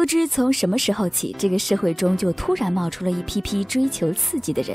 不知从什么时候起，这个社会中就突然冒出了一批批追求刺激的人，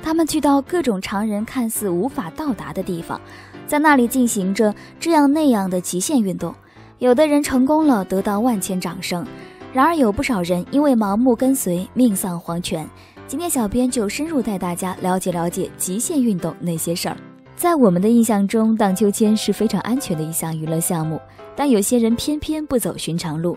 他们去到各种常人看似无法到达的地方，在那里进行着这样那样的极限运动。有的人成功了，得到万千掌声；然而有不少人因为盲目跟随，命丧黄泉。今天小编就深入带大家了解了解极限运动那些事儿。在我们的印象中，荡秋千是非常安全的一项娱乐项目，但有些人偏偏不走寻常路，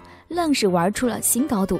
愣是玩出了新高度。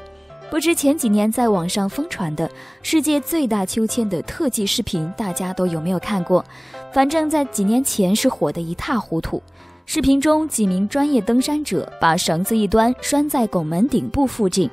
不知前几年在网上疯传的世界最大秋千的特技视频，大家都有没有看过？反正，在几年前是火得一塌糊涂。视频中，几名专业登山者把绳子一端拴在拱门顶部附近，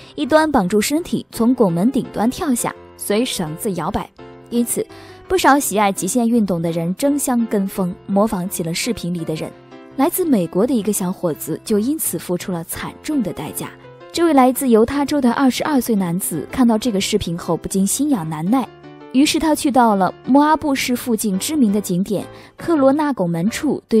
一端绑住身体，从拱门顶端跳下，随绳子摇摆。因此，不少喜爱极限运动的人争相跟风，模仿起了视频里的人。来自美国的一个小伙子就因此付出了惨重的代价。这位来自犹他州的二十二岁男子看到这个视频后，不禁心痒难耐。于是他去到了摩阿布市附近知名的景点克罗纳拱门处，对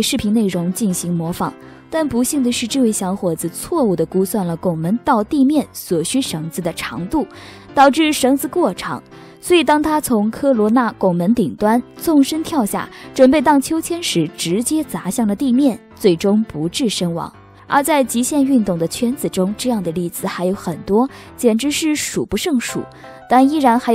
视频内容进行模仿。但不幸的是，这位小伙子错误地估算了拱门到地面所需绳子的长度，导致绳子过长。所以当他从科罗纳拱门顶端纵身跳下，准备荡秋千时，直接砸向了地面，最终不治身亡。而在极限运动的圈子中，这样的例子还有很多，简直是数不胜数。但依然还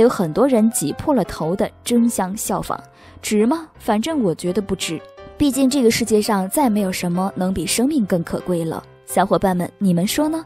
有很多人挤破了头的争相效仿，值吗？反正我觉得不值。毕竟这个世界上再没有什么能比生命更可贵了。小伙伴们，你们说呢？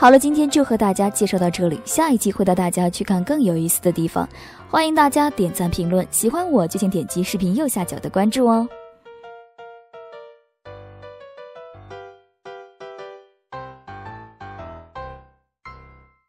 好了，今天就和大家介绍到这里，下一期会带大家去看更有意思的地方。欢迎大家点赞评论，喜欢我就请点击视频右下角的关注哦。